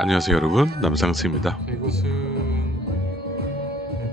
안녕하세요 여러분 남상스입니다 이곳은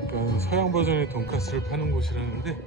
약간 서양 버전의 돈까스를 파는 곳이라는데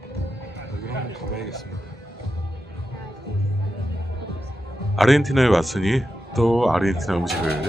여기로 한번 가봐야겠습니다. 아르헨티나에 왔으니 또 아르헨티나 음식을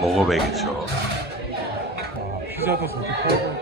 먹어봐야겠죠 아, 피자도 저렇게 팔고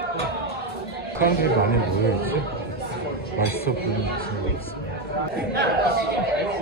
사람들이 많이 모여있지 맛있어 보이는 맛인 것 같습니다.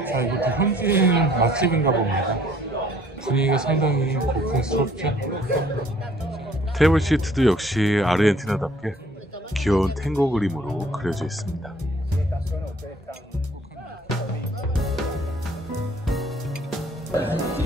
자 이것도 현지인 맛집인가 봅니다. 분위기가 상당히 고풍스럽죠? 테이블 시트도 역시 아르헨티나답게 귀여운 탱고 그림으로 그려져 있습니다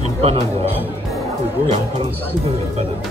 인바나나 그리고 양파랑 수수가 인바나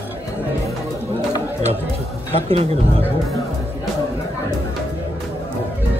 내가 따끈하게 나와서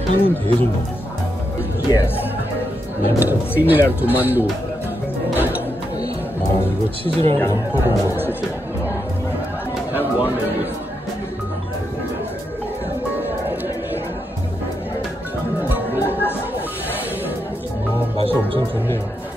향은 되게 좀 나. Yes, similar to mandu. 아 이거 치즈랑 양파로 먹어. Have one of this. 아 맛이 엄청 좋네요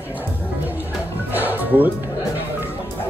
Good.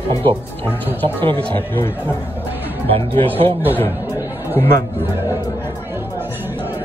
감도 엄청 짭짤하게 잘 배어있고 만두의 서양 버전 군만두.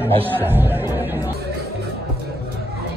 맛있어.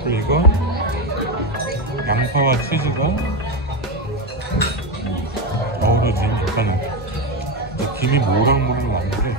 그리고 양파와 치즈가 어우러진 약간 김이 모락모락 나는데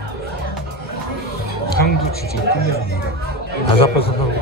향도 진짜 끝내줍니다. 바삭바삭하고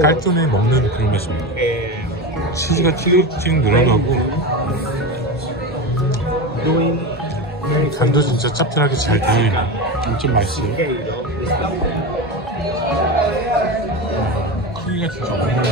깔끔히 먹는 그런 맛입니다. 치즈가 찌릿찌릿 늘어나고 간도 진짜 짭짤하게 잘 되어있네 엄청 맛있어요. 크기가 진짜 어마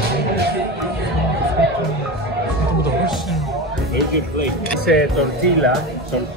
It's a tortilla, tor-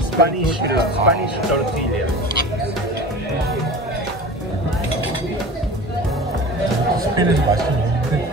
Spanish, Spanish tortilla. 맛있게 먹는데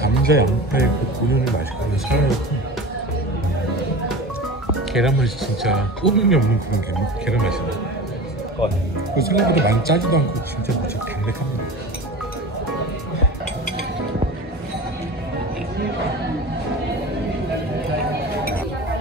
감자 양파의 그 고유의 맛있고 살아있고. 계란 맛이 진짜 꾸밈이 없는 그런 계- 계란 맛이네 그 생각보다 많이 짜지도 않고 진짜 무척 담백합니다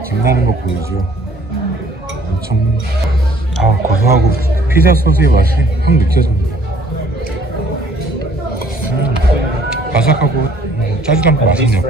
김나는 거 보이죠? 엄청 아 고소하고 피자 소스의 맛이 확 느껴집니다. 음, 바삭하고 음, 짜지도 않고 맛있네요.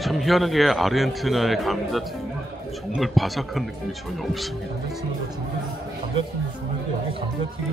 참 희한하게 아르헨티나의 감자튀김은 정말 바삭한 느낌이 전혀 없습니다 감자튀김도 좋은데 여기 감자튀김이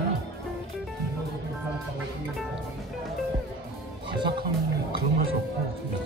바삭한 그런 맛이 없고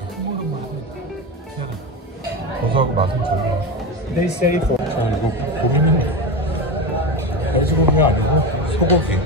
하고 맛은 좋네요. They say for 자 이거 고기는 돼지고기가 아니고 소고기.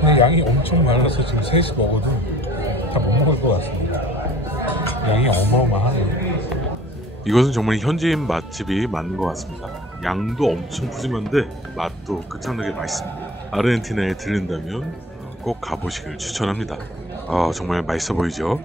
근데 양이 엄청 많아서 지금 셋이 먹어도 다 못 먹을 것 같습니다. 양이 어마어마하네요. 이것은 정말 현지인 맛집이 맞는 것 같습니다. 양도 엄청 푸짐한데 맛도 끝장나게 맛있습니다. 아르헨티나에 들른다면 꼭 가보시길 추천합니다. 아 정말 맛있어 보이죠